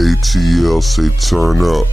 ATL say turn up,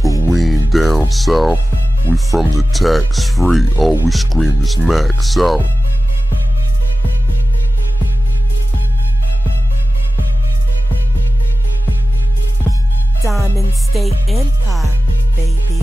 but we ain't down south. We from the tax free, all we scream is max out. Diamond State Empire, baby.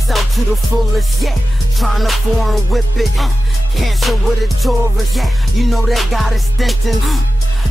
Max out to the fullest, yeah. Trying to foreign whip it. Uh, cancer with a Taurus, yeah. You know that got a Stentons.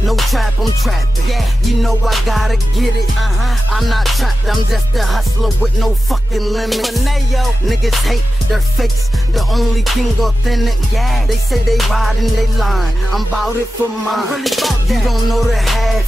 No trap, I'm trapping. Yeah. You know I gotta get it. Uh-huh. I'm not trapped, I'm just a hustler with no fucking limits. FINAO. Niggas hate their fakes, the only thing authentic. Yeah. They say they riding, they line. I'm bout it for mine. I'm really bout that. You don't know the half.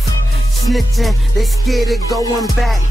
Snitching, they scared of going back.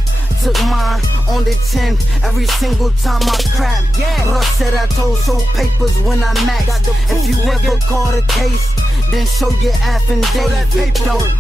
Took mine on the 10 every single time I crap. Yeah. Russ said I told show papers when I max. if you ever caught a case, then show your affidavit. Don't.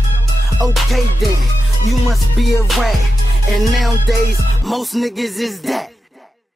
Okay then, you must be a rat. And nowadays, most niggas is that.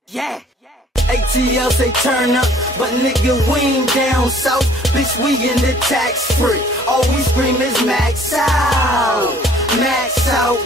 Yeah. ATL say turn up, but nigga we ain't down south. Bitch, we in the tax free. All we scream is max out, max out,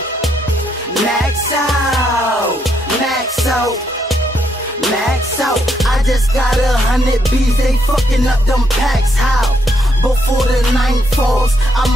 just got a hundred B's, they fucking up them packs. How? Before the night falls, I'm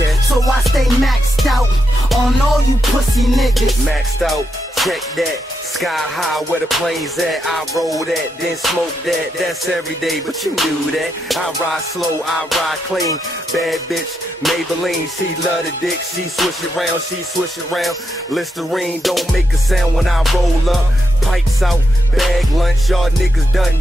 Okay. so I stay maxed out on all you pussy niggas. Maxed out, check that. Sky high where the planes at. I roll that, then smoke that. That's every day, but you knew that. I ride slow, I ride clean. Bad bitch, Maybelline, she love the dick. She swish it around, she swish it around. Listerine don't make a sound when I roll up. Pipes out, bag lunch, y'all niggas done,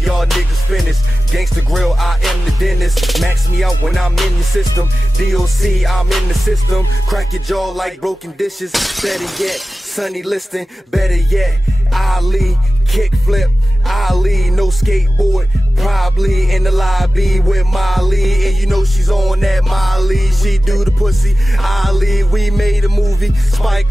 y'all niggas finished. Gangsta grill, I am the dentist. Max me out when I'm in the system. DOC, I'm in the system. Crack your jaw like broken dishes. Better yet, Sunny listing. Better yet, Ollie, kickflip. Ollie, no skateboard. Probably in the lobby with Molly. And you know she's on that Molly. She do the pussy. Ali, we made a movie. Spike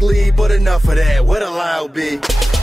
Lee, but enough of that. What a loud be.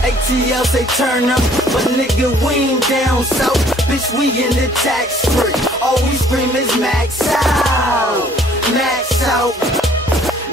ATL say turn up, but nigga we ain't down south. Bitch, we in the tax free. All we scream is max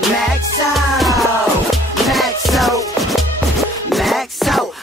max out, max out,